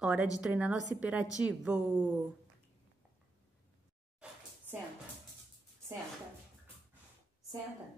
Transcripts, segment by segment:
Hora de treinar nosso hiperativo. Senta. Senta. Senta.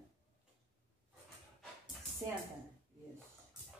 Senta. Isso.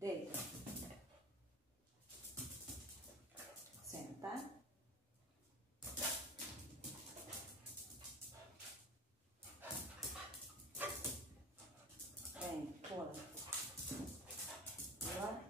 Deita. Senta. Vem, pula. Pula.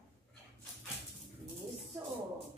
Isso.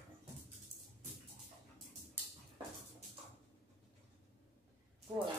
Pula.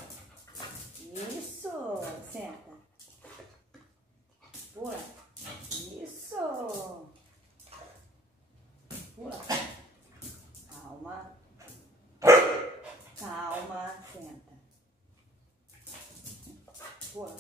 Isso. Senta. Pula. Isso. Pula. Calma. Calma. Senta. Pula.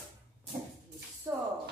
Isso.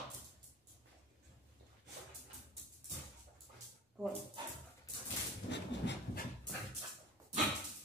Pula.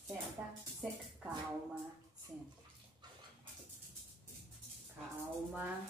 Senta. Senta. Calma. Senta. Calma.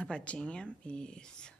Na patinha. Isso.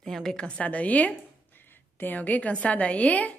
Tem alguém cansado aí? Tem alguém cansado aí?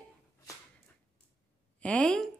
Hein?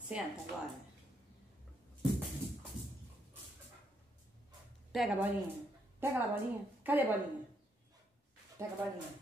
Senta agora. Pega a bolinha. Pega lá a bolinha. Cadê a bolinha? Pega a bolinha.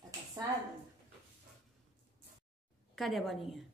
Tá cansado? Cadê a bolinha?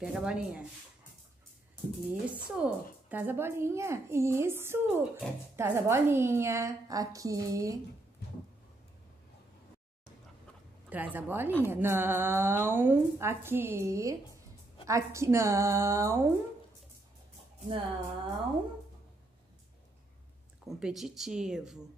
Pega a bolinha. Isso. Traz a bolinha. Isso. Traz a bolinha. Aqui. Traz a bolinha. Não. Aqui. Aqui. Não. Não. Competitivo.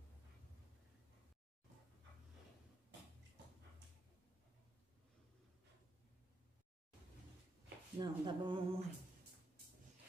Não, tá bom, mamãe.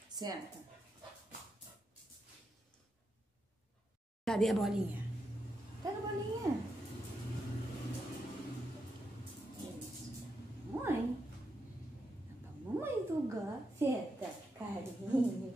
Senta. Cadê a bolinha? Pega a bolinha. Mãe. Tá bom, Mamãe do gato. Senta. Carinho.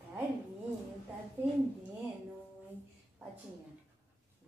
Carinho. Tá atendendo, mãe. Patinha.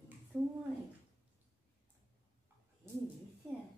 Isso, mãe. Delícia.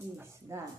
Isso, dá,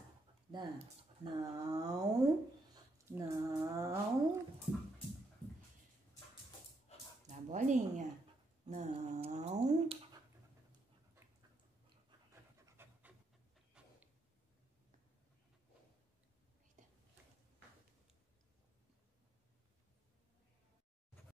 dá. Não, não. Dá bolinha. Não.